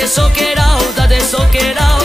de soqueral, da de soqueral,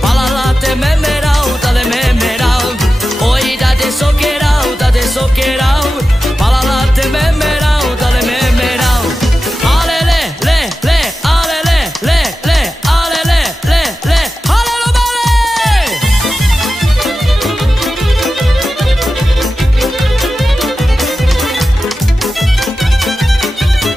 palala te memeral, da de memeral, oi da de soqueral, da de soqueral.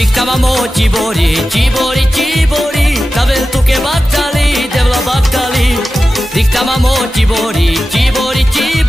Dictavamo cibori, cibori, cibori Tavel tu che battali, devla battali. Dictavamo cibori, cibori, cibori